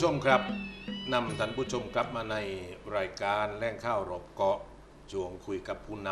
ผู้ชมครับนำท่านผู้ชมกลับมาในรายการแล่งข้าวรบเกาะจวงคุยกับผู้น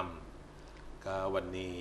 ำก็วันนี้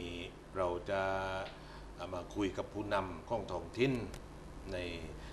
เราจะามาคุยกับผู้นำของท้องถิ่นใน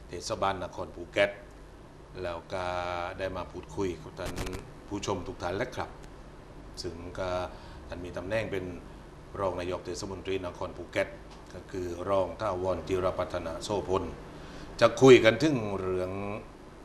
เทศบาลนครภูเก็ตแล้วก็ได้มาพูดคุยกับท่านผู้ชมทุกท่านแล้วครับ ซึ่งก็ท่านมีตำแหน่งเป็นรองนายกเทศมนตรีนครภูเก็ตก็คือรองท่าวรจิรพัฒนาโซพลจะคุยกันถึงเรื่อง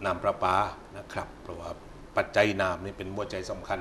น้ำประปานะครับเพราะว่าปัจจัยน้ำนี่เป็นหัวใจสำคัญ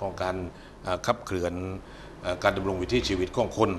ของการขับเคลื่อนอการดำรงวิถีชีวิตของคน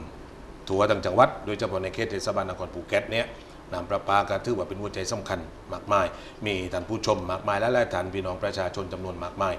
ทั่วทั้งจังหวัด โดยเฉพาะในเขตเทศบาลนครภูเก็ตเนี่ยน้ำประปาก็ถือว่าเป็นหัวใจสำคัญมากมาย มีท่านผู้ชมมากมาย และหลายท่านพี่น้องประชาชนจำนวนมากมาย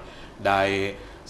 ได้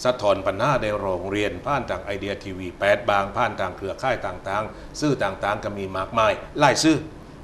สะท้อนปัญหาในโรงเรียนผ่านทางไอเดียทีวี8บางผ่านทางเครือข่ายต่างๆ ซื่อต่างๆ ก็มีมากมายหลายซื่อ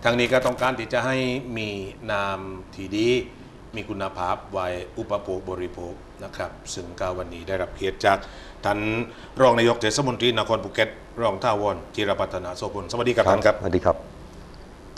ทางนี้ก็ต้องการที่จะให้มีนามที่ดี มีคุณภาพไว้อุปโภคบริโภคนะครับ ซึ่งกาวันนี้ได้รับเกียรติจากท่านรองนายกเทศมนตรีนครภูเก็ตรองท่าวรจิรพัฒนาโสพลสวัสดีครับท่านครับสวัสดีครับ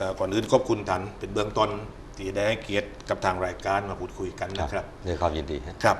ก็ก่อนอื่นขอบคุณท่านเป็นเบื้องต้นที่ได้ให้เกียรติกับทางรายการมาพูดคุยกันนะครับด้วยความยินดีฮะครับ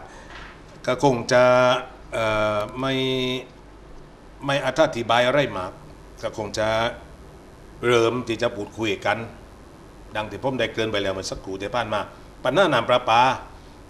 ก็คงจะเอ่อไม่ไม่อธิบายอะไรมากก็คงจะเริ่มที่จะพูดคุยกัน ดังที่ผมได้เกริ่นไปแล้วเมื่อสักครู่ที่ผ่านมา ปัญหาน้ำประปา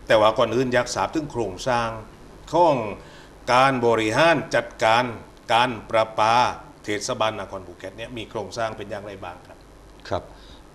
แต่ว่าก่อนอื่นอยากทราบถึงโครงสร้างของการบริหารจัดการการประปาเทศบาลนครภูเก็ตเนี่ยมีโครงสร้างเป็นอย่างไรบ้างครับครับ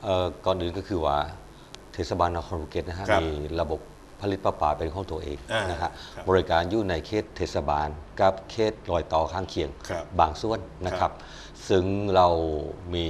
เอ่อก่อนอื่นก็คือว่าเทศบาลนครภูเก็ตนะฮะครับมีระบบผลิตประปาเป็นของตัวเองอ่านนะฮะครับบริการอยู่ในเขตเทศบาลกับเขตรอยต่อข้างเคียงครับบางส่วนนะคครัรับบซึ่งเรามี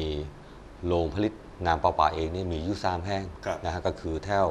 โรงผลิต น้ำประปาเองนี่มีอยู่สามแห่งครับนะฮะก็คือแถว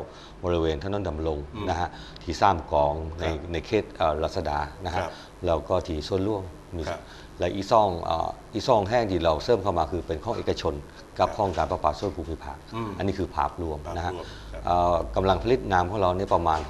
บริเวณถนนดำรงอืมนะฮะที่สามกองในครับในเขตเอ่อรัศดานะครัฮะบแล้วก็ที่ส่วนร่วมมีครับและอีซ่องเอ่ออีซ่องแห้งที่เราเสริมเข้ามาคือเป็นข้องเอกชน กับครับข้องการประปาส่วนภูมิภาคอืมอันนี้คือภาพรวมภาพนะฮะรวมครับ เอ่อกำลังผลิตน้ำของเราเนี่ยประมาณ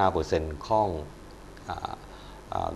65%ข้องอ่าอ่า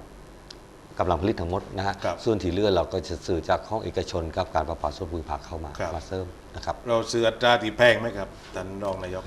กำลังผลิตทั้งหมดนะฮะ ครับส่วนที่เหลือเราก็จะซื้อจากข้องเอกชนกับการประปาส่วนภูมิภาคเข้ามาครับ มาเสริม นะครับ เราซื้ออัตราที่แพงไหมครับท่านรองนายก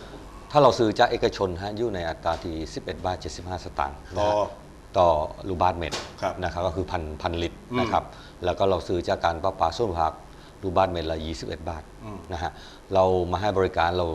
ถ้าเราซื้อจากเอกชนฮะอยู่ในอัตราที่ 11 บาท 75 สตางค์นะต่อฮะต่อลูกบาทเมตรครับนะครับก็คือพันพันลิตรอืมนะครับ แล้วก็เราซื้อจากการประปาส่วนภูมิภาคลูกบาทเมตรละ 21 บาทอืม นะฮะเรามาให้บริการเรา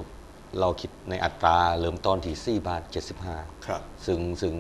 เราคิดในอัตราเริ่มต้นที่4บาท 75 ครับ ซึ่งซึ่ง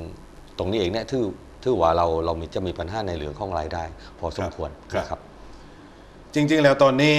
ตรงนี้เองเนี่ยถือถือว่าเราเรามีจะมีปัญหาในเรื่องของรายได้ พอสมควรครับ นะครับ จริง ๆ แล้วตอนนี้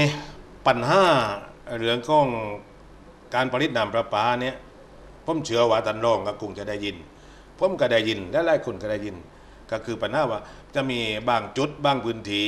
ปัญหาเรื่องของการผลิตน้ำประปาเนี่ยผมเชื่อว่าท่านรองก็คงจะได้ยิน ผมก็ได้ยินและหลายคนก็ได้ยิน ก็คือปัญหาว่าจะมีบางจุดบางพื้นที่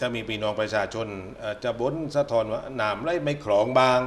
จะมีพี่น้องประชาชนเอ่อจะบ่นสะท้อนว่าน้ำไหลไม่คลองบาง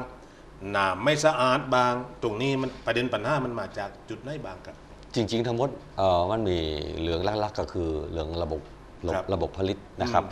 น้ำไม่สะอาดบาง ตรงนี้มันประเด็นปัญหามันมาจากจุดไหนบางครับ จริง ๆ ทั้งหมดเอ่อมันมีเรื่องหลักๆก็คือเรื่องระบบระครับระบบผลิตนะครับ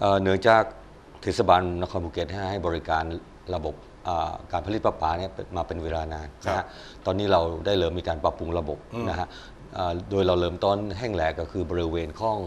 เอ่อเนื่องจาก เทศบาลนครภูเก็ตให้บริการระบบอ่าการผลิตประปาเนี่ยมาเป็นเวลานานนะครัฮะบตอนนี้เราได้เริ่มมีการปรับปรุงระบบอืมนะฮะอ่าโดยเราเริ่มต้นแห่งแหลกก็คือบริเวณข้อง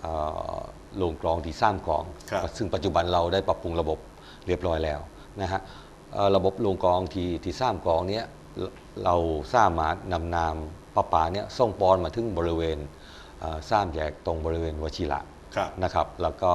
เอ่อโรงกรองที่สร้างกรองครับซึ่งปัจจุบันเราได้ปรับปรุงระบบเรียบร้อยแล้วนะฮะเอ่อระบบโรงกรองที่ที่สร้างกรองเนี้ยเราเราสามารถนำน้ำประปาเนี่ยส่งปอนมาถึงบริเวณเอ่อสร้างแยกตรงบริเวณวชิระ ครับ นะครับ แล้วก็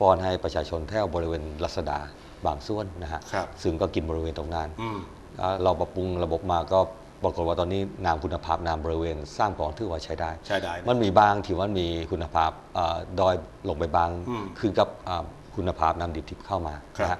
ป้อนให้ประชาชนแถวบริเวณรัศดาบางส่วนนะฮะครับ ซึ่งก็กินบริเวณตรงนั้นอืม อ่าเราปรับปรุงระบบมาก็ปรากฏว่าตอนนี้น้ำคุณภาพน้ำบริเวณสร้างกรองถือว่าใช้ได้ ใช้ได้นะ มันมีบางที่ว่ามีคุณภาพเอ่อดอยลงไปบางอืมขึ้นกับอ่าคุณภาพน้ำดิบที่เข้ามาครับนะฮะ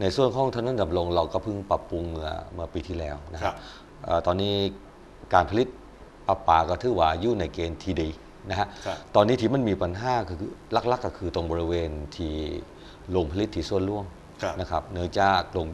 ในส่วนของถนนดำรงเราก็เพิ่งปรับปรุงเมื่อเมื่อปีที่แล้วนะคครัรับบเอ่อตอนนี้การผลิตปลาปาก็ถือว่าอยู่ในเกณฑ์ที่ดี นะฮะครับ ตอนนี้ที่มันมีปัญหาก็คือหลักๆ ก็คือตรงบริเวณที่โรงผลิตที่ส่วนร่วมครับนะครับเนื่องจากโรง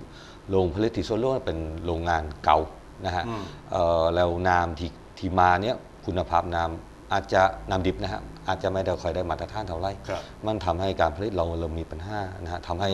โรงผลิตที่ส่วนร่วมเป็นโรงงานเก่านะฮะอืม เอ่อแล้วน้ำที่ที่มาเนี้ยคุณภาพน้ำอาจจะน้ำดิบนะฮะอาจจะไม่ได้ค่อยได้มาตรฐานเท่าไหร่ ครับ มันทำให้การผลิตเราเริ่มมีปัญหานะฮะทำให้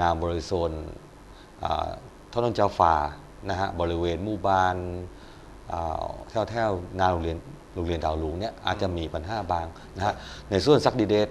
น้ำบริโซนอ่าถนนเจ้าฟ้านะฮะบริเวณหมู่บ้านแถวแถวๆหนาโรงเรียน โรงเรียนดาวลุงเนี่ยอาจจะมีปัญหาบางนะฮะในส่วนซักดีเดต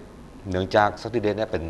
เนื่องจากซักดีเดตเนี่ยเป็น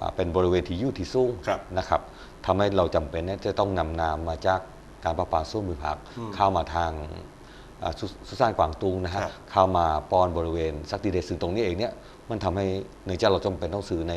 อ่าเป็นบริเวณที่อยู่ที่สูงครับนะครับทำให้เราจำเป็นเนี่ยจะต้องนำน้ำมาจากทการประปาส่วนภูมิภาคอืมเข้ามาทางอ่าสุสุสานกวางตุงนะฮะครับเข้ามาป้อนบริเวณซักดีเดซึ่งตรงนี้เองเนี่ยมันทำให้เนื่องจากเราจำเป็นต้องซื้อใน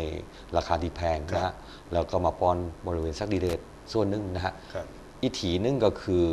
ราคาที่แพงนะครัฮะบแล้วก็มาป้อนบริเวณซักดีเดส่วนหนึ่งนะฮะครับอีกถีหนึงก็คือ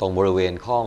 ตรงบริเวณข้อง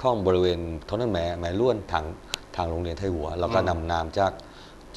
ข้องบริเวณถนนแม่แม่ล้วนทางทางโรงเรียนไทยหัว แล้วก็อืมนำน้ำจาก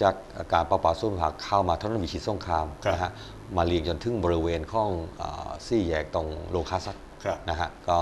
จากการประปาส่วนภูมิภาคเข้ามาถนนวิชิตสงครามครับ นะฮะมาเลียงจนถึงบริเวณข้องอ่าซี่แยกตรงโลคาซัต ครับ นะฮะก็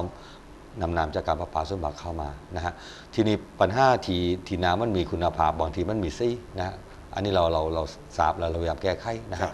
นำน้ำจากการประปาส่วนภูมิภาคเข้ามานะฮะทีนี้ปัญหาที่ที่น้ำมันมีคุณภาพบางทีมันมีซี่นะฮะอันนี้เราเราเราทราบแล้วเราพยายามแก้ไขนะครัฮะบ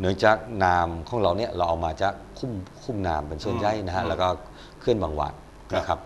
เนื่องจากน้ำของเราเนี่ยเราเอามาจากคุ้มคุ้มน้ำเป็นส่วนใหญ่นะฮะอืมแล้วก็เคลื่อนบางหวานครับ นะครับ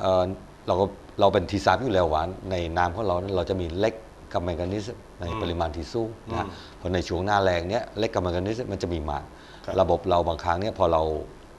เอ่อเราก็เราเป็นทีทราบอยู่แล้วว่าในน้ำของเรานั้นเราจะมีเล็กกับแมงกานีสในอืมปริมาณที่สูงนะฮะอืมเพราะในช่วงหน้าแรงเนี่ยเล็กกับแมงกานีสมันจะมีมากครับระบบเราบางครั้งเนี่ยพอเรา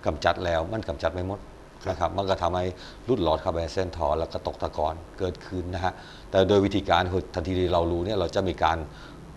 กำจัดแล้วมันกำจัดไม่หมดครับนะครับมันก็ทำให้รุดหลอดเข้าไปในเส้นทอแล้วก็ตกตะกอนเกิดขึ้นนะฮะแต่โดยวิธีการคือทันทีที่เรารู้เนี่ยเราจะมีการ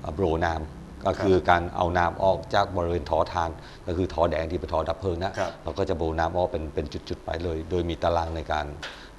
เอ่อโบรน้ำ ก็คือการเอาน้ำออกจากบริเวณท่อทาน ก็คือท่อแดงที่เป็นท่อดับเพลิงนะครับ เราก็จะโบรน้ำออกเป็นเป็นจุดๆไปเลย โดยมีตารางในการ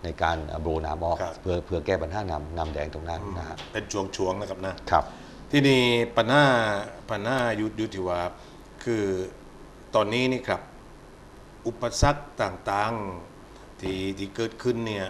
ในการโบรน้ำออกครับ เพื่อเพื่อแก้ปัญหาน้ำน้ำแดงตรงนั้นอืมนะฮะเป็นช่วงๆนะครับนะ ครับ ที่นี่ปัญหาปัญหายุทยุทธิว่าคือตอนนี้นี่ครับ อุปสรรคต่างๆที่ที่เกิดขึ้นเนี่ย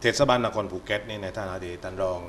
เทศบาลนครภูเก็ตนี่ในฐานะที่ท่านรอง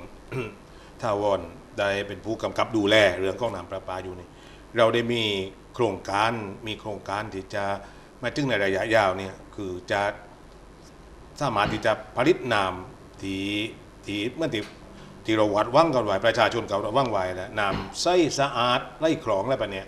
ทาวอน ได้เป็นผู้กำกับดูแลเรื่องของน้ำประปาอยู่นี่เราได้มีโครงการมีโครงการที่จะมาถึงในระยะยาวเนี่ยคือจะสามารถที่จะผลิตน้ำที่ที่เมื่อที่ที่เราวัดว่างกันไว้ประชาชนเขาเราว่างไว้แล้วน้ำใสสะอาดไร้คลองอะไรแบบนี้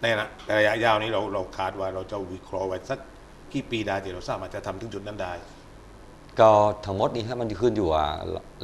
ในนะระยะยาวนี้เราเราคาดว่าเราจะวิเคราะห์ไว้สักกี่ปีได้ที่เราสามารถจะทำถึงจุดนั้นได้ ก็ทั้งหมดนี้ฮะมันขึ้นอยู่ว่า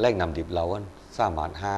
แรกนำดิบเราว่าสามารถห้า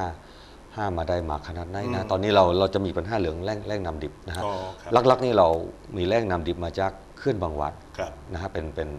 ห้ามาได้มากขนาดไหนอืนะมตอนนี้เราเราจะมีปัญหาเหลืองแรงแรงนำดิบนะฮะอ๋อครับ ลักๆนี่เรามีแรงนำดิบมาจากเคลื่อนบางหวัด ครับ นะฮะเป็นเป็น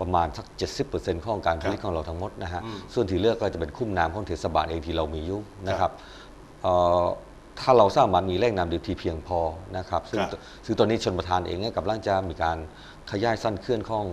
ประมาณสัก 70%ของการผลิตครับของเราทั้งหมดนะฮะอืมส่วนที่เหลือกก็จะเป็นคุ้มน้ำของเทศบาลเองที่เรามีอยู่นะครับเอ่อถ้าเราสามารถมีแรงนำดิบที่เพียงพอนะครับซึ่งครับซึ่งตอนนี้ชนประทานเองเนี่ยกำลังจะมีการขยายสั้นเคลื่อนของ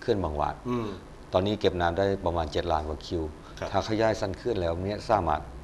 เคลื่อนบางหวัดอืมตอนนี้เก็บน้ำได้ประมาณ 7 ล้านกว่าคิว ครับถ้าขยายสั้นขึ้นแล้วเนี่ยสามารถอืม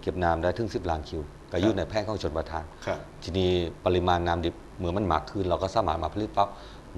เก็บน้ำได้ถึง10ล้านคิวก็อยู่ในแผนของชนประทาน ครับ ทีนี้ปริมาณน้ำดิบเมื่อมันมากขึ้น เราก็สามารถมาผลิตปั๊บ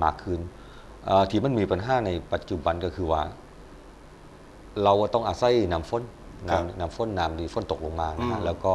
มากขึ้นเอ่อที่มันมีปัญหาในปัจจุบันก็คือว่า เราต้องอาศัยน้ำฝนครับน้ำน้ำฝนน้ำดีฝนตกลงมานะฮะอืม แล้วก็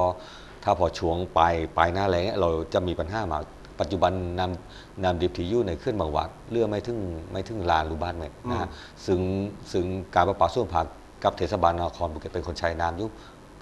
ถ้าพอช่วงปลายปลายหน้าแล้งเนี่ยเราจะมีปัญหามากปัจจุบันน้ำน้ำดิบที่อยู่ในเคลื่อนบางวัดเลื่อไม่ถึงไม่ถึงลานหรือบ้านเมตรนะฮะซึ่งซึ่งการประปาส่วนภูมิภาคกับเทศบาลนครภูเก็ตเป็นคนใช้น้ำอยู่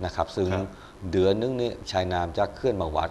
นะครับ ซึ่งครับ เดือนนึงนี่ใช้น้ำจากเคลื่อนบางวัด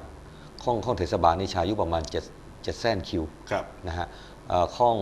ข้องข้องเทศบาลนี่ใช้อยู่ประมาณ7 7แสนคิวครับ นะฮะเอ่อข้อง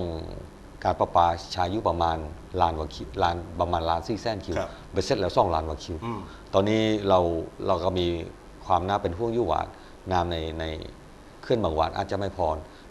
การประปาใช้อยู่ประมาณล้านกว่าคิวล้านประมาณล้านสี่แสนคิวครับ เบ็ดเสร็จแล้วสองล้านกว่าคิว อืม ตอนนี้เราเราก็มีความน่าเป็นห่วงอยู่ว่าน้ำในในเคลื่อนบางหวานอาจจะไม่พอ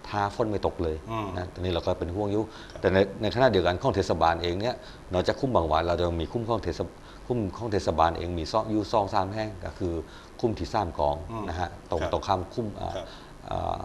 ถ้าฝนไม่ตกเลยอืม นะตอนนี้เราก็เป็นห่วงอยู่แต่ในในขณะเดียวกันข้องเทศบาลเองเนี่ยนอกจากคุ้มบางหวานเราจะมีคุ้มข้องเทศ คุ้มข้องเทศบาลเองมีซ่ออยู่ซองสามแห่งก็คือคุ้มที่สามกองอืมนะฮะตรงครับตรงข้ามคุ้มอ่าครับอ่า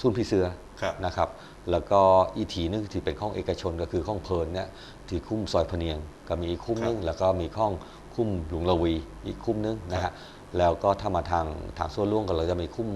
ซุนพี่เสือครับนะครับแล้วก็อีกทีนึงที่เป็นข้องเอกชนก็คือข้องเพลินเนี่ยที่คุ้มซอยพะเนียงก็มีอีกคุ้มนึงครับแล้วก็มีข้องคุ้มหลวงระวีอีกคุ้มนึงนะฮะแล้วก็ถ้ามาทางทางส่วนล่วงก็เราจะมีคุ้ม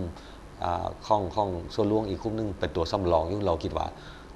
อ่าข้องข้องส่วนล่วงอีกคุ้มนึงเป็นตัวสำรองอยู่เราคิดว่า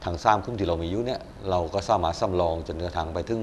ทางสามคุ้มที่เรามีอยู่เนี่ยเราก็สามารถสำรองจนกระทั่งไปถึง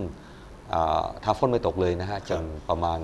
อ่าถ้าฝนไม่ตกเลยนะฮะจนประมาณ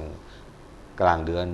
กลางเดือน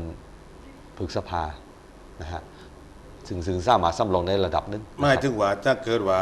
พฤษภานะฮะซึ่งซึ่งสามารถสำรองได้ระดับหนึงไม่ถึงว่าถ้าเกิดว่า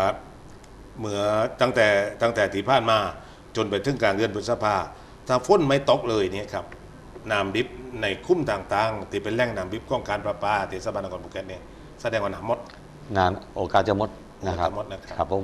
เมื่อตั้งแต่ตั้งแต่ที่ผ่านมาจนไปถึงกลางเดือนพฤษภาถ้าฝนไม่ตกเลยเนี่ยครับน้ำดิบในคุ้มต่างๆ ที่เป็นแหล่งน้ำดิบของการประปาเทศบาลนครภูเก็ตเนี่ยแสดงว่าน้ำหมดนานโอกาสจะหมดนะครับโอกาสหมดนะครับครับผม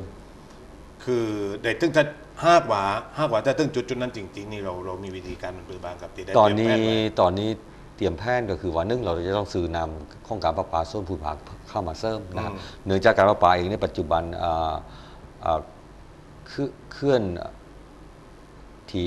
คือได้ถึงจะ ห้ากว่าห้ากว่าถ้าถึงจุดจุดๆนั้นจริงๆนี่เราเรามีวิธีการมันปืนบางกับที่ได้ตอนเตรีนี้ยมแผไว้ ตอนนี้เตรียมแผนก็คือว่าหนึ่งเราจะต้องซื้อนำของการประปาส่วนภูมิภาคเข้ามาเสริมนะครับอืม เนื่องจากการประปาเองในปัจจุบันอ่าอ่าเคลื่อนเคลื่อนที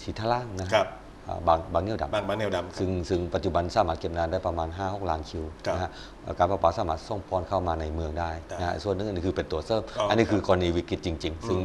ทีท่าล่างนะคครัรับ บอ่าบางบางเนียวดำบางบางแนวดำครับซึ่งซึ่งปัจจุบันสามารถเก็บน้ำได้ประมาณ 5 6 ล้านคิวครับนะฮะเอ่อการประปาสามารถส่งปอนเข้ามาในเมืองได้ได้นะฮะส่วนหนึงอันนี้คือเป็นตัวเสริมอ๋ออัอันนี้คือกรณีวิกฤตจริง ๆ ซึ่ง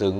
ซึ่ง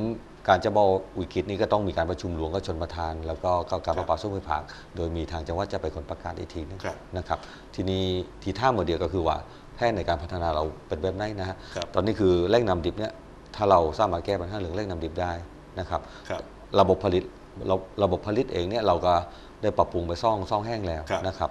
การจะบอกวิกฤตนี้ก็ต้องมีการประชุมหลวงกับชนประธาน แล้วก็กับการประปาส่วนภูมิภาคโดยมีทางจังหวัดจะเป็นคนประกาศอีกทีนึงครับนะครับ ทีนี้ที่ท่าเมื่อเดียวก็คือว่าแผนในการพัฒนาเราเป็นแบบไหนนะฮะครับตอนนี้คือแร่งนำดิบเนี่ยถ้าเราสามารถแก้ปัญหาเรื่องแร่งนำดิบได้นะครับครับระบบผลิต ระระบบผลิตเองเนี่ยเราก็ได้ปรับปรุงไปซ่องซ่องแห้งแล้วครับ นะครับ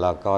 แล้วก็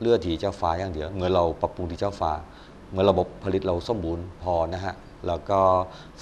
เลือดที่เจ้าฟ้าอย่างเดียวเมื่อเราปรับปรุงที่เจ้าฟ้าเมื่อระบบผลิตเราสมบูรณ์พอนะฮะแล้วก็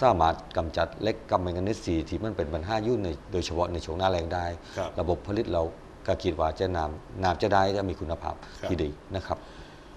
สามารถกำจัดเล็กกับแมงกานีสสีที่มันเป็นปัญหายุ่ในโดยเฉพาะในช่วงหน้าแรงได้ ครับ ระบบผลิตเราก็คิดว่าจะน้ำน้ำจะได้จะมีคุณภาพครับ ที่ดีนะครับ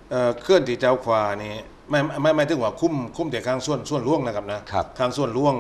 เอ่อเคลื่อนที่เจ้าควานี่ไม่ไม่ไม่ถึงว่าคุ้มคุ้มแต่ข้างส่วนส่วนล่วงนะครับนะครับ ข้างส่วนล่วง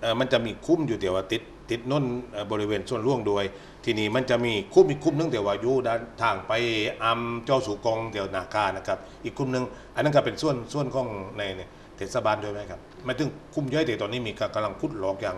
เอ่อมันจะมีคุ้มอยู่แต่ว่าติด ติดน้นเอ่อบริเวณส่วนล่วงโดย ทีนี้มันจะมีคุ้มอีกคุ้มหนึงแต่ว่าอยู่ด้านทางไปอัมเจ้าสู่กองเดี๋ยวนาคานะครับ อีกคุ้มหนึงอันนั้นก็เป็นส่วนส่วนของในในเทศบาลด้วยไหมครับหมายถึงคุ้มย่อยแต่ตอนนี้มีกำลังขุดหลอกอย่าง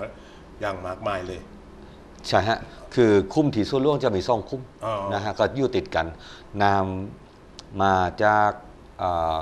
อย่างมากมายเลยใช่ฮะคือคุ้มที่ส่วนล่วงจะมีซ่องคุ้มอ๋อนะฮะก็อยู่ติดกันน้ำมาจากเอ่อ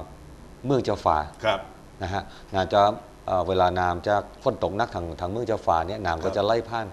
เมืองเจ้าฟ้าครับนะฮะน้ำจะ เอ่อเวลาน้ำจากฝนตกหนักทางทางเมืองเจ้าฟ้าเนี่ยน้ำก็จะไล่ผ่าน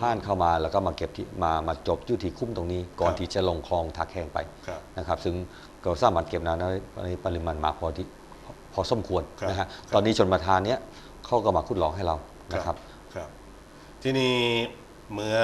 ผ่านเข้ามาแล้วก็มาเก็บที่มามาจบอยู่ที่คุ้มตรงนี้ ก่อนครับที่จะลงคลองทักแห้งไปครับนะครับ ซึ่งก็สามารถเก็บน้ำได้ในปริมาณมากพอที่พอสมควรครับนะฮะครับตอนนี้ชนประทานเนี้ยเขาก็มาขุดหลอกให้เรานะครับครับ ทีนี้เมื่อ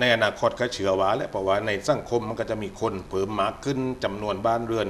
ในอนาคตก็เชื่อว่าแหละเพราะว่าในสังคมมันก็จะมีคนเพิ่มมากขึ้นจำนวนบ้านเรือน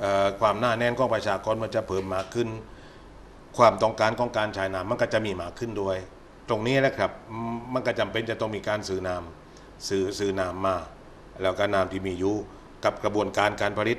เออความหน้าแน่นของประชากรมันจะเพิ่มมากขึ้น ความต้องการของการใช้น้ำมันก็จะมีมากขึ้นด้วย ตรงนี้นะครับอืมมันก็จำเป็นจะต้องมีการซื้อน้ำซื้อซื้อน้ำมา แล้วก็น้ำที่มีอยู่กับกระบวนการการผลิต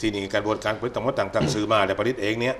ที่นี่กระบวนการผลิตทั้งหมดต่างๆซื้อมาและผลิตเองเนี่ย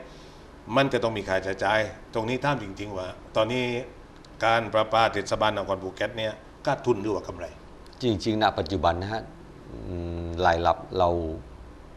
มันจะต้องมีค่าใช้จ่ายตรงนี้ท่ามจริง ๆ ว่า ตอนนี้การประปาเทศบาลนครภูเก็ตเนี่ยขาดทุนหรือว่ากำไร จริงๆณปัจจุบันนะฮะอืมรายรับเรา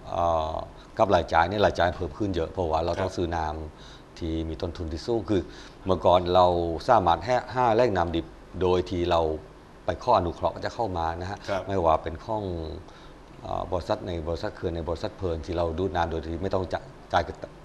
เอ่อกับรายจ่ายเนี่ยรายจ่ายเพิ่มขึ้นเยอะเพราะว่าเราต้องซื้อน้ำ ที่มีต้นทุนที่สูงคือ เมื่อก่อนเราสามารถแห้ห้าแร่งน้ำดิบโดยที่เราไปข้ออนุเคราะห์ก็จะเข้ามานะฮะครับ ไม่ว่าเป็นข้องเอ่อบริษัทในบริษัทเขื่อนในบริษัทเพลินที่เราดูดน้ำโดยที่ไม่ต้องจ่ายจ่าย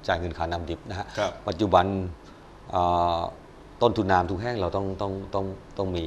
จ่ายเงินค่าน้ำดิบนะฮะ ครับ ปัจจุบันเอ่อต้นทุนน้ำทุกแห้งเราต้องต้องต้องต้องมี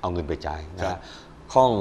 เอาเงินไปจ่ายนะครัฮะบข้อง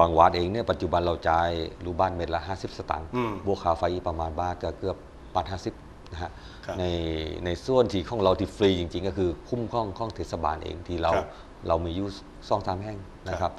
บางวัดเองเนี่ยปัจจุบันเราจ่ายรูบ้านเม็ดละ 50 สตางค์อืมบวกค่าไฟอีกประมาณบาทก็เกือบบาท50นะฮะครับ ในในส่วนที่ของเราที่ฟรีจริง ๆ ก็คือคุ้มข้องข้องเทศบาลเองที่เราครับเรามีอยู่สองสามแห่งนะครับ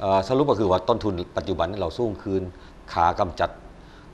เอ่อสรุปก็คือว่าต้นทุนปัจจุบันนี้เราสูงคืนขากำจัด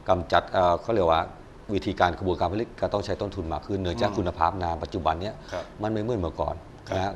กำจัดเอ่อเขาเรียกว่าวิธีการกระบวนการผลิตก็ต้องใช้ต้นทุนมากขึ้นเนื่องจากอืมคุณภาพน้ำปัจจุบันเนี้ยครับมันไม่เหมือนเมื่อก่อนครับ นะฮะ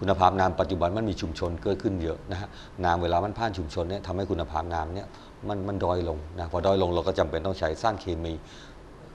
คุณภาพน้ำปัจจุบันมันมีชุมชนเกิดขึ้นเยอะนะฮะน้ำเวลามันผ่านชุมชนเนี่ยทำให้คุณภาพน้ำเนี่ยมันมันด้อยลงนะพอด้อยลงเราก็จำเป็นต้องใช้สารเคมี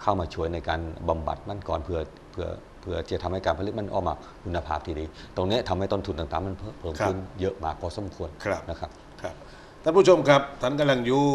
เข้ามาช่วยในการบำบัดมันก่อนเพื่อเพื่อเพื่อจะทำให้การผลิตมันออกมาคุณภาพที่ดี ตรงเนี้ยทำให้ต้นทุนต่างๆ มันเพิ่มเพิ่มขึ้นเยอะมากพอสมควรครับนะครับครับท่านผู้ชมครับท่านกำลังอยู่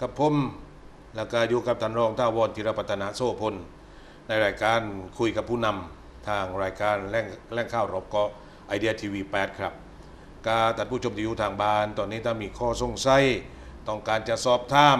กับผมแล้วก็อยู่กับท่านรองท่าวรจิรปัตนาโซพล ในรายการคุยกับผู้นำทางรายการแรงแรงข้าวรอบเกาะไอเดียทีวี8ครับก็ท่านผู้ชมที่อยู่ทางบ้าน ตอนนี้ถ้ามีข้อสงสัยต้องการจะสอบถาม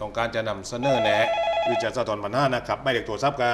ต้องการจะนำเสนอแนะ หรือจะสะท้อนปัญหานะครับไม่เด็กตัวซับกา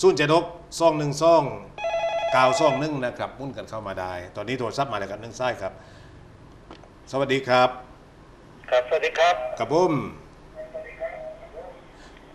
ศูนย์เจ็ดหกซ่องหนึ่งซ่องกาวซ่องหนึ่งนะครับมุ่นกันเข้ามาได้ ตอนนี้โทรศัพท์มาแล้วกันหนึ่งไส้ครับ สวัสดีครับ ครับสวัสดีครับกับผม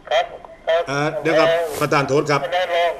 ครับเอ่อเดี๋ยวครับประธานโทษครับไม่ได้ลง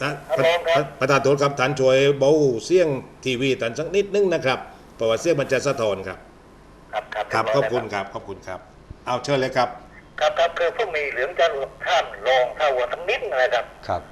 ท่านครับผมครับ ประธานโทษครับท่านช่วยเบาเสียงทีวีท่านสักนิดนึงนะครับเพราะว่าเสียงมันจะสะท้อนครับ ครับครับ ครับเยขอบคุณครับขอบคุณครับ เอาเชิญเลยครับ ครับครับคือพวกมีเหลืองจะท่านลงถ้าหัวทั้งนิดนะครับ ครับ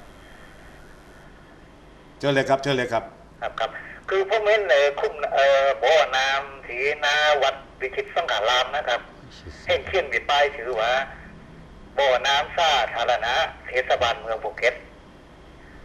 เชิญเลยครับเชิญเลยครับ ครับครับ คือพวกนี้ในคุ้มเอ่อบ่อน้ำถีนาวัดวิชิตสังขารามนะครับ เห็นเขียนมีป้ายชื่อว่าบ่อน้ำสาธารณะเทศบาลเมืองภูเก็ต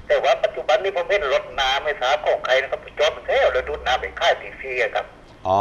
แต่ว่าปัจจุบันนี้ผมเห็นรถน้ำไม่ทราบของใครนะครับจอดเที่ยวแล้วดูดน้ำไปค่ายทีซีอะครับ อ๋อ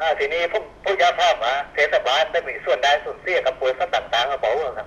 อ่าทีนี้ผมผู้ยาทราบว่าเทศบาลได้มีส่วนได้ส่วนเสียกับบริษัทต่างๆกับเปล่าครับ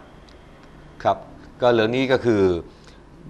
ครับ ก็เรื่องนี้ก็คือ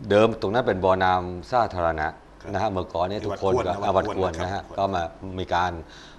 เดิมตรงนั้นเป็นบ่อน้ำสาธารณะครับนะฮะเมื่อก่อนเนี่ยที่ทุกคนวัดควรก็นะอ่าวัวัดดควรควรนะครับนะฮะควรก็มามีการ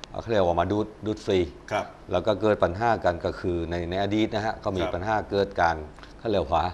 เอ่อเขาเรียกว่ามาดูดดูดฟรีครับแล้วก็เกิดปัญหากันก็คือในในอดีตนะฮะก็มีครับปัญหาเกิดการเขาเรียกว่า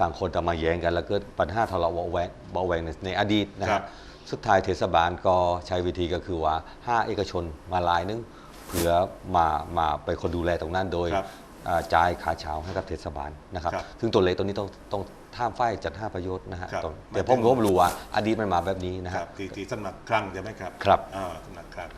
ต่างคนต่างมาแย้งกัน แล้วเกิดปัญหาทะเลาะเบาะแวงเบาะแวงในในอดีตนะครัฮะบ สุดท้ายเทศบาลก็ใช้วิธีก็คือว่าห้าเอกชนมาลายนึงเพื่อมามาเป็นคนดูแลตรงนั้นโดยครับอ่าจ่ายค่าเช่าให้กับเทศบาลนะครับ ครับซึ่งตัวเลขตัวนี้ต้องต้องท่ามฝ่ายจัดห้าประโยชน์นะฮะครับต้องหมายแต่ถึผมงก็ไม่รู้ว่าอดีตมันมาแบบนี้นะคครัรับบที่ที่สำนักครั้งใช่ไหมครับครับ อ่าสำนักครั้ง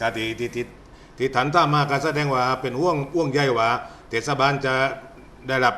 ก็ที่ที่ที่ที่ทันท่ามาก็แสดงว่าเป็นห่วงห่วงใยว่าเทศบาลจะได้รับ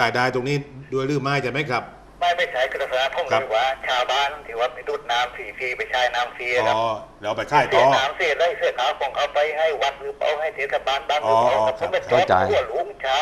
รายได้ตรงนี้ด้วยหรือไม่ใช่ไหมครับ ไม่ไม่ใช้ กระแสผมครัเลบยว่าชาวบ้านที่ว่าไปดูดน้ำฟรีๆไปใช้น้ำฟรีอ๋ครับอเราไปค่ายเสีต่ยอ น้ำเสียได้เสียขาวของเขาไปให้วัดหรือเปล่าให้เทศบาลบ้างหรือเปล่าอ๋อครับผมเป็นครับแจ้งทั่วหลวงเช้า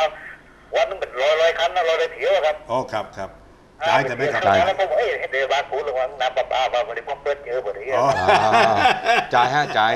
วันนึงเป็นร้อยร้อยคันนะร้อยร้อยเที่ยวครับอ๋อครับครับจ่ายใช่ไหมครับ จ่าย แล้วผมเอ้ยเดี๋ยวบ้านกูลงว่าน้ำประปาบ้านบริผมเปิดเจอบริอ๋อ อ่าจ่ายฮะจ่าย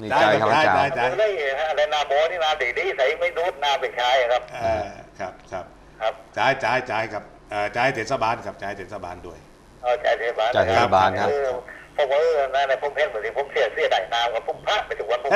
นี่จ่าจ่ายยครับจ่ายจ่ายจ่ายผมได้อะไรนาโมนี่นาดีๆใส่ไม่ดูดน้ำไปใช้ครับเออครับครับครับ จ่ายจ่ายจ่ายครับ เอ่อจ่ายเทศบาลครับจ่ายเทศบาลด้วย เอาจ่ายเทศบาลจ่ายเทศบาลครับ เออผมว่าเออนั่นนะผมเห็นเหมือนที่ผมเสียเสียได้น้ำกับผมพระไปถึงวันผม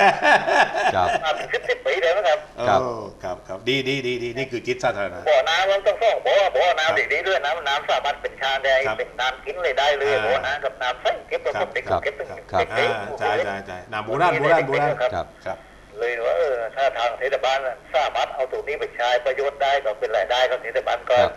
ครับ มาเป็นสิบสิบปีเลยนะครับครับโอ้ครับครับดีดีดีดีนี่คือจิตสาธารณะ บ่อน้ำมันต้องส่องบ่อบ่อครับน้ำดีๆด้วยน้ำน้ำสามารถเป็นชาได้ครับเป็นน้ำกินเลยได้เลยอ่า บ่อน้ำกับน้ำใส่เก็บกับครับเด็กครับเก็บเป็นครับ เด็กอ่าๆใช่ใช่ใช่น้ำโบราณโบราณโบราณครับครับ ครับ เลยว่าเออถ้าทางเทศบาลน่ะสามารถเอาตรงนี้ไปใช้ประโยชน์ได้ก็เป็นรายได้ของเทศบาลก็ครับ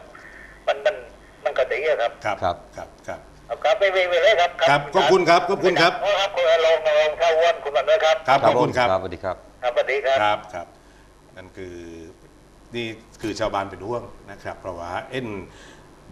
มันมันมันก็ดีอะครับครับครับครับครับเอาครับไม่ไม่ไม่เลยครับครับขอบคุณครับขอบคุณครับครับคุณลงลงเท่าอ้วนคุณบันด้วยครับครับขอบคุณครับสวัสดีครับครับสวัสดีครับครับครับนั่นคือนี่คือชาวบ้านเป็นห่วงนะครับ เพราะว่าเอ็น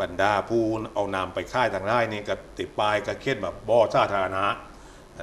บรรดาผู้เอานามไปค่ายทางไร่นี่ก็ติดปลายก็เขียนแบบบ่อสาธารณะ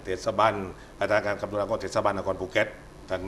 เทศบาลอาจารย์การกำลังกรเทศบาลนครภูเก็ตท่าน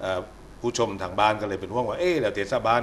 เอ่อผู้ชมทางบ้านก็เลยเป็นห่วงว่าเอ๊ะแล้วเทศบาล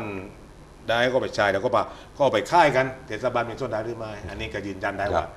ได้ก็ไปใช้แล้วก็ปะก็เอาไปค่ายกันเทศบาลมีส่วนได้หรือไม่อันนี้ก็ยืนยันได้ครัว่าบ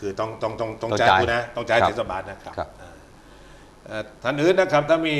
คือต้องต้องต้องต้องต้องจ่ายจ่ายคุณนะต้องจ่ายครับเทศบาลนะครับครับอ่าเอ่อท่านอื่นนะครับถ้ามี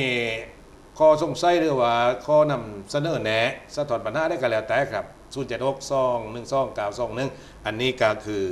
ข้อสงสัยหรือว่าข้อนำเสนอแนะสะท้อนปัญหาได้ก็แล้วแต่ครับ0 7 6 2 1 2 9 2 1อันนี้ก็คือ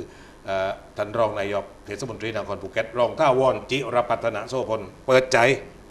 เอ่อท่านรองนายกเทศมนตรีนครภูเก็ตรองท่าวอนจิรพัฒนาโสพลเปิดใจ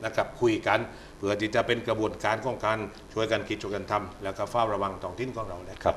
นะครับคุยกันเพื่อที่จะเป็นกระบวนการของการช่วยกันคิดช่วยกันทำแล้วก็เฝ้าระวังท้องถิ่นของเรานะคครัรับบ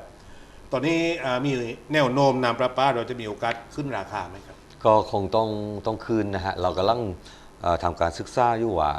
ตอนนี้อ่ามีแนวโน้มน้ำประปาเราจะมีโอกาสขึ้นราคาไหมครับ ก็คงต้องต้องคืนนะฮะเรากำลังเอ่อทำการศึกษาอยู่ว่า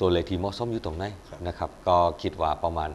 ตัวเลขที่เหมาะสมอยู่ตรงไหนครับ นะครับ ก็คิดว่าประมาณ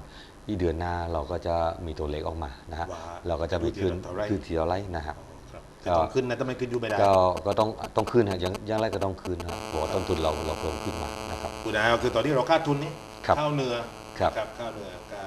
อีเดือนหน้าเราก็จะมีตัวเลขออกมานะฮะว่าเราก็จะมีคืนอยู่ที่เท่าไหร่ คือที่เท่าไหรนะฮะ ครับจะต้องขึ้นนะถ้าไม่ขึ้นอยู่ไม่ได้ ก็ก็ต้องต้องคืนฮะยังยังไรก็ต้องคืนครับเพราะว่าต้นทุนเราเราเพิ่มขึ้นมานะครับ คุณนายก็คือตอนนี้เราคาดทุนนี้ครับข้าวเนื้อครับข้าวเนื้อก็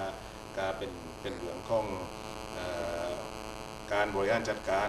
ก็เป็นเป็นเรื่องของเอ่อการบริหารจัดการ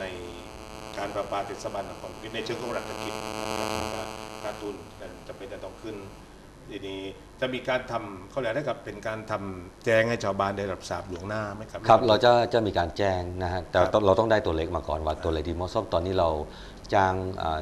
ในการประปาเทศบาลนครในเชิงของรัฐกิจนะครับคาดทุนแต่จะเป็นจะต้องขึ้นทีนี้จะมีการทำเขาเรียกได้กับเป็นการทำแจ้งให้ชาวบ้านได้รับทราบหลวงหน้าไหมครับ ครับเราจะจะมีการแจ้งนะฮะแต่ครับต้องเราต้องได้ตัวเลขมาก่อนว่าตัวเลขที่เหมาะสมตอนนี้เราจ้างอ่า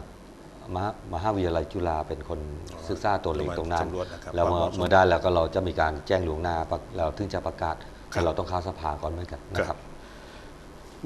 มหามหาวิทยาลัยจุฬาเป็นคนศึกษาตัวเลขตรงนั้น สำรวจนะครับแล้วความเมื่อเหมาะสม เมื่อได้แล้วก็เราจะมีการแจ้งหลวงหน้าประเราถึงจะประกาศครับแต่เราต้องเข้าสภาก่อนเหมือนกันนะครับ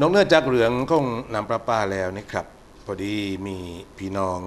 นอกเหนือจากเรื่องของน้ำประปาแล้วนี่ครับ พอดีมีพี่น้อง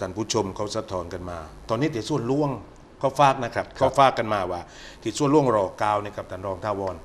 ท่านผู้ชมเขาสะท้อนกันมา ตอนนี้ที่ส่วนล่วงเขาฝากนะครับเขาฝากกันมาว่าที่ส่วนล่วงรอกาวเนี่ยครับท่านรองท่าวอน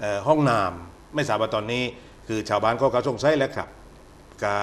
เอ่อห้องน้ำไม่ทราบว่าตอนนี้คือชาวบ้านเขาก็สงสัยแล้วครับ กา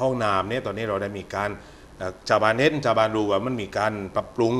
ห้องน้ำเนี่ยตอนนี้เราได้มีการเอ่อชาวบ้านเห็นชาวบ้านรู้ว่ามันมีการปรับปรุง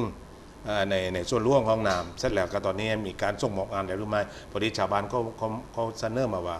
เอ่อในในส่วนร่วงห้องน้ำเสร็จแล้วก็ตอนนี้มีการส่งมอบงานแล้วหรือไม่พอดีชาวบ้านเขาเขาเขาเสนอมาว่า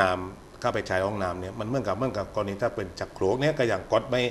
น้ำเข้าไปใช้ห้องน้ำเนี่ยมันเหมื่อนกับเหมื่อนกับกรณีถ้าเป็นจักรโขลกเนี่ยก็อย่างกดไม่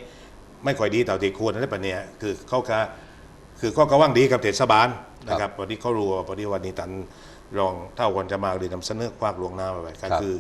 ไม่ค่อยดีต่อที่ควรอะไรแบบเนี้ยคือเขาก็คือเขาก็ว่างดีกับเทศบาลนะครับพอดีเขารู้ว่าพอดีวันนี้ตันรองเท่าคนจะมาเลยนำเสนอควากหลวงหน้ามาไว้ก็ครับคือ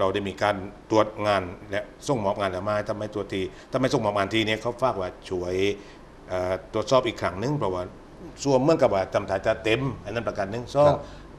เราได้มีการตรวจงานและส่งมอบงานแล้วมาถ้าไม่ตรวจทีถ้าไม่ส่งมอบงานทีเนี้เขาฝากว่าช่วยเอ่อตรวจสอบอีกครั้งหนึงเพราะว่าส่วนเมื่อกับว่าจำถ่ายจะเต็ม อันนั้นประกันหนึงซ่องครับ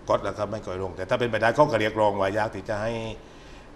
กดแล้วครับไม่ก่อยลง แต่ถ้าเป็นไปได้เขาก็เรียกร้องว่ายากที่จะให้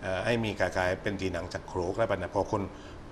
เอ่อให้มีกายกายเป็นทีหนังจากโครกแล้วปะเนี่ยพอคน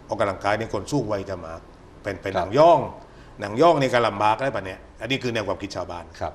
ออกกำลังกายนี่คนสู้วัยจะมาเป็นเป็นหนังย่องหนังย่องนี่ก็ลำบากแล้วปะเนี่ยอันนี้คือแนวความคิดชาวบ้าน ครับ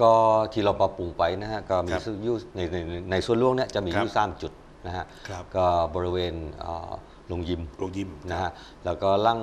ก็ที่เราปรับปรุงไปนะฮะก็มีครับอยู่ในในในส่วนร่วงเนี่ยจะมีครับอยู่สามจุดนะฮะครับ ก็บริเวณเอ่อโรงยิมโรงยิม นะฮะแล้วก็ลั่ง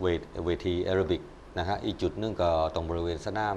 เวทเวทีแอโรบิกนะฮะอีกจุดหนึงก็ตรงบริเวณสนาม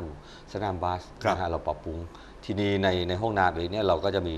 สนามบาสครับนะฮะเราปรับปรุงทีนี้ในในห้องน้ำเองเนี่ยเราก็จะมี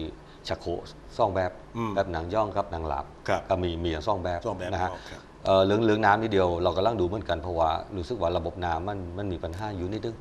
ชักโครกซ่องแบบอืมแบบหนังย่องกับหนังหลับครับก็มีมีอย่างซ่องแบบซ่องแบบนะฮะครับ เอ่อเรื่องเรื่องน้ำนิดเดียวเรากำลังดูเหมือนกันเพราะว่ารู้สึกว่าระบบน้ำมันมันมีปัญหาอยู่นิดนึง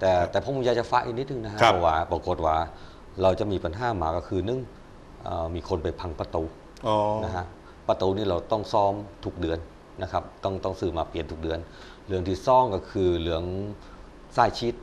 แต่แต่ผมอยากจะฟ้ากอีกนิดนึงนะฮะครับเพราะว่าปรากฏว่าเราจะมีปัญหามาก็คือหนึ่งเอ่อมีคนไปพังประตูอ๋อ นะฮะประตูนี่เราต้องซ่อมทุกเดือนนะครับต้องต้องซื้อมาเปลี่ยนทุกเดือน เรื่องที่ซ่องก็คือเหลืองสายชีต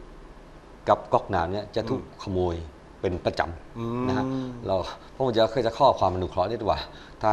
กับก๊อกน้ำเนี่ยจะถูกขโมยเป็นประจอืมำนะฮะเราผมจะเคยจะข้อความอนุเคราะห์นิดว่า ถ้า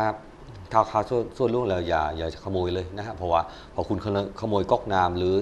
ถ้าคาส่วนส่วนล่วงแล้วอย่าอย่าขโมยเลยนะฮะเพราะว่าพอคุณขโมยก๊อกน้ำหรือ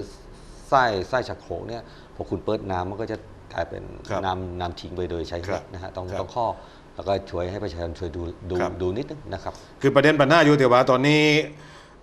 ไส้ไส้ชักโครกเนี่ย พอคุณเปิดน้ำมันก็จะกลายเป็นครับน้ำน้ำทิ้งไปโดยใช้เหครับตุนะฮะต้องครับต้องข้อแล้วก็ช่วยให้ประชาชนช่วยดูดูครับดูนิดนึงนะครับ คือประเด็นปัญหาอยู่แต่ว่าตอนนี้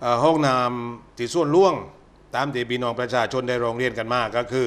เอ่อห้องน้ำที่ส่วนล่วง ตามที่พี่น้องประชาชนได้ร้องเรียนกันมากก็คือ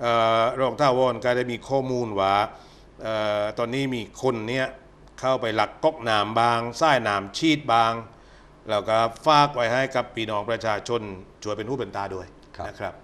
เอ่อรองท่าวอนก็ได้มีข้อมูลว่าเอ่อตอนนี้มีคนเนี้ยเข้าไปหลักก๊อกน้ำบางไส้น้ำชีดบาง แล้วก็ฝากไว้ให้กับพี่น้องประชาชนช่วยเป็นหูเป็นตาด้วยครับนะครับ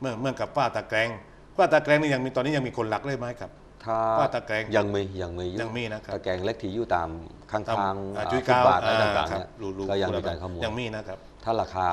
เมื่อเมื่อกับฝ้าตะแกรงฝ้าตะแกรงนี่ยังมีตอนนี้ยังมีคนหลักเลยไหมครับ ถ้าว่าตะแกรงยังมียังมีอยังมีนะครับตะแกรงเล็กที่อยู่ตามข้างตามทางอ่าอ่าจุ้ยฟุตกาวบาทอะไรต่างๆครัเนี่ยรู้รู้ก็ยังมีรู้การขโมยยังมีนะครับ ถ้าราคา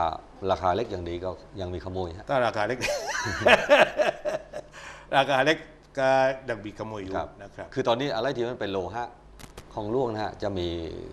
ราคาเล็กอย่างดีก็ยังมีขโมยฮะ ถ้าราคาเล็ก ราคาเล็กก็ดังบีขโมยอยู่ครับนะครับ คือตอนนี้อะไรที่มันเป็นโลหะของล่วงนะฮะจะมี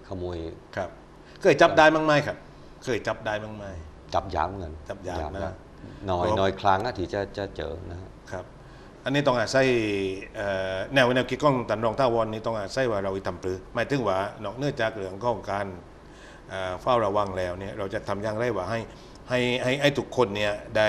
ขโมยครับ เคยจับได้มั้งไหมครับ เคยจับได้มั้งไหมจับยามเงินจับยามนะ น้อยเพราะน้อยครั้งอะที่จะจะเจอนะฮะครับอันนี้ต้องอาศัยเอ่อแนวแนวคิดของตันรองท่าวอนนี่ต้องอาศัยว่าเราทำปรือหมายถึงว่านอกเหนือจากเรื่องของการเอ่อเฝ้าระวังแล้วเนี่ยเราจะทำอย่างไรว่าให้ให้ให้ให้ทุกคนเนี่ยได้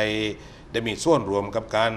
ได้มีส่วนรวมกับการ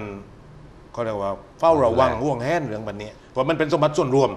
เขาเรียกว่าเฝ้าระวังห่วงแหนเรื่องแบบนี้เพราะมันเป็นสมบัติส่วนรวม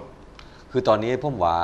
คือตอนนี้ผมว่า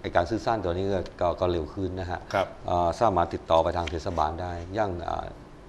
ไอการซื้อสร้างตัวนี้ก็ก็ก็เร็วขึ้นนะฮะครับเอ่อสามารถติดต่อไปทางเทศบาลได้ อย่าง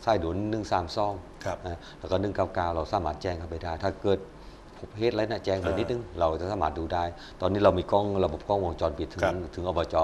อ่าสายด่วนหนึ่งสามซองครับนะแล้วก็หนึ่งเก้าเก้าเราสามารถแจ้งเข้าไปได้ ถ้าเกิดพบเหตุอะไรนะแจ้งไปนิดนึงเราจะสามารถดูได้ ตอนนี้เรามีกล้องระบบกล้องวงจรปิดถึงครับถึงอบจ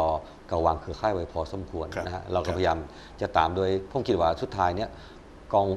กวางเครือข่ายไว้พอสมควรครับนะฮะเราครัก็บพยายามจะตามโดยผมคิดว่าสุดท้ายเนี่ยกล้อง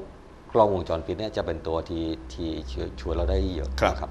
กล้องวงจรปิดเนี่ยจะเป็นตัวที่ที่ช่วยช่วยเราได้เยอะนะครับ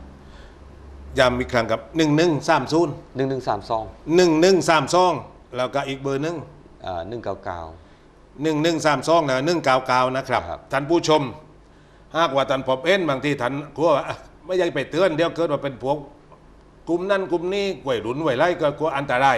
ย้ำอีกครั้งกับหนึ่งหนึ่งสามศูนย์หนึ่งหนึ่งสามซองหนึ่งหนึ่งสามสองแล้วก็อีกเบอร์หนึ่งหนึ่งเก้าเก้า หนึ่งหนึ่งสามสองแล้วหนึ่งเก้าเก้านะครับ ครับ ท่านผู้ชม หากว่าท่านพบเอ็นบางทีท่านกลัวว่าอะไม่อยากไปเตือนเดี๋ยวเกิดว่าเป็นพวกกลุ่มนั้นกลุ่มนี้กวยหลุนไหวไล่ก็กลัวอันตราย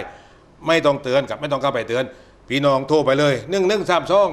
ไม่ต้องเตือนกับไม่ต้องเข้าไปเตือน พี่น้องโทรไปเลยหนึ่งหนึ่งสามสอง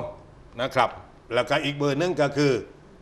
นะครับ แล้วก็อีกเบอร์หนึ่งก็คือ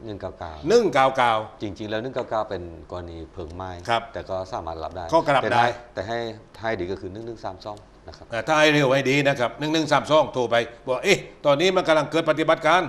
หนึ่งเก้าเก้าหนึ่งเก้าเก้าจริง ๆ แล้ว199เป็นกรณีเพลิงไหม้ครับแต่ก็สามารถรับได้ก็กลับแต่ได้ ให้แต่ให้ให้ดีก็คือ1132นะครับอ่าถ้าให้เร็วให้ดีนะครับหนึ่งหนึ่งสามสองโทรไป บอกเอ๊ะตอนนี้มันกำลังเกิดปฏิบัติการ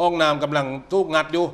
ห้องน้ำกำลังทุกงัดอยู่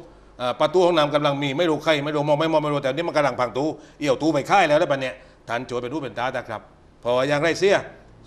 อ่าประตูห้องน้ำกำลังมีไม่รู้ใครไม่รู้มองไม่มองไม่รู้แต่นี่มันกำลังพังตู้เอี่ยวตู้ไปค่ายแล้วแล้วปะเนี่ยท่านโจวยเป็นรูปเป็นตานะครับเพออย่างไรเสีย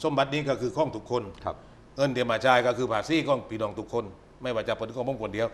สมบัตินี้ก็คือของทุกคนครับเงินเดียวมาจ่ายก็คือภาษีของพี่น้องทุกคน ไม่ว่าจะเป็นของผมคนเดียว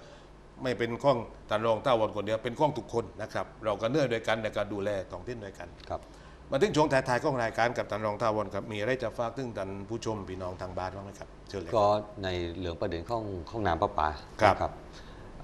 ไม่เป็นของตันรองเต้าวันคนเดียวเป็นของทุกคนนะครับ เราก็เนื่อยด้วยกันในการดูแลท้องถิ่นด้วยกันครับ มาถึงช่วงท้ายๆของรายการกับตันรองท่าวนครับมีอะไรจะฝากถึงตันผู้ชมพี่น้องทางบ้านบ้างไหมครับเชิญเลย ก็ในเหลืองประเด็นข้องข้องน้ำประปาครับ นะครับ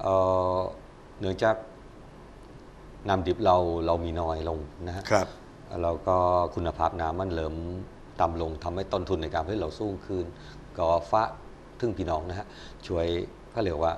เอ่อเนื่องจากน้ำดิบเราเรามีน้อยลงนะฮะครับ แล้วก็คุณภาพน้ำมันเริ่มต่ำลงทำให้ต้นทุนในการผลิตเราสูงขึ้น ก็ฝากถึงพี่น้องนะฮะช่วยเขาเรียกว่า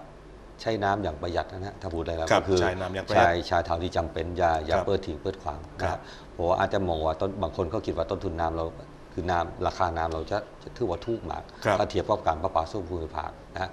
ใช้น้ำอย่างประหยัดนะฮะถ้าพูดได้แล้วครับก็คือใช้น้ำอย่างประหยัดใช้ใช้เท่าที่จำเป็นอย่าอย่าครับเปิดทิ้งเปิดขวางนะครัฮะบเพราะว่าอาจจะมองว่าต้นบางคนเขาคิดว่าต้นทุนน้ำเราคือน้ำราคาน้ำเราจะจะถือว่าถูกมากครับถ้าเทียบกับการประปาส่วนภูมิภาคนะฮะ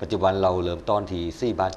ปัจจุบันเราเริ่มต้นที่4บาท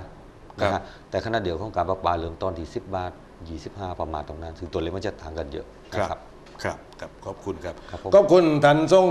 75นะฮะแต่ขณะเดียวกันการประปาเริ่มต้นที่ 10 บาท 25 ประมาณตรงนั้นซึ่งตัวเลขมันจะต่างกันเยอะครันะบครับครับครับขอบคุณครับครับผมขอบคุณท่านส่ง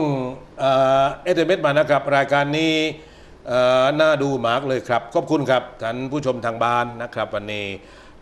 เอสเอ็มเอสมานะครับ รายการนี้เอ่อ น่าดูมากเลยครับ ขอบคุณครับท่านผู้ชมทางบ้านนะครับวันนี้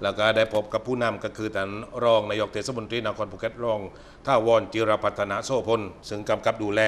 แล้วก็ได้พบกับผู้นำก็คือท่านรองนายกเทศมนตรีนครภูเก็ตรองท่าวอนจิรพัฒนาโซพลซึ่งกำกับดูแล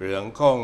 เรื่องของ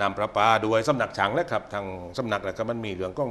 น้ำประปาด้วยสำนักฉังและครับทางสำนักแล้วก็มันมีเรื่องของ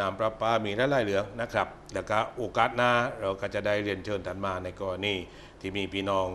น้ำประปามีหลายๆเหลืองนะครับ แล้วก็โอกาสหน้าเราก็จะได้เรียนเชิญท่านมาในกรณีที่มีพี่น้อง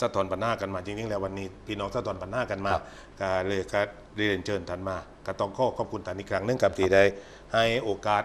สะท้อนปัญหากันมาจริงๆ แล้ววันนี้พี่น้องสะท้อนปัญหากันมาครับก็เลยก็เรียนเชิญท่านมาก็ต้องขอขอบคุณท่านอีกครั้งหนึงกับที่ได้ให้โอกาส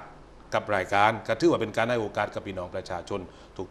กับรายการก็ถือว่าเป็นการให้โอกาสกับพี่น้องประชาชน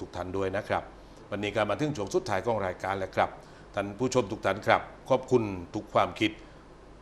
ทุกๆท่านด้วยนะครับ วันนี้ก็มาถึงช่วงสุดท้ายของรายการแล้วครับท่านผู้ชมทุกท่านครับ ขอบคุณทุกความคิด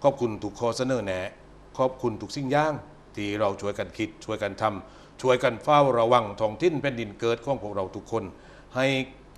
ขอบคุณทุกข้อเสนอแนะขอบคุณทุกสิ่งอย่าง ที่เราช่วยกันคิด ช่วยกันทำช่วยกันเฝ้าระวังท้องถิ่นแผ่นดินเกิดของพวกเราทุกคน ให้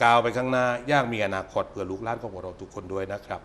ก้าวไปข้างหน้าย่างมีอนาคตเพื่อลูกหลานของพวกเราทุกคนด้วยนะครับ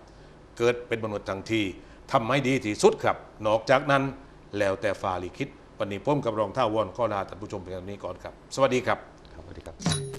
เกิดเป็นมนุษย์ทั้งทีทำให้ดีที่สุดครับ นอกจากนั้นแล้วแต่ฟาลิคิดวันนี้ผมกับรองเท่าวอนข้อลาท่านผู้ชมเพียงนี้ก่อนครับ สวัสดีครับ ครับสวัสดีครับ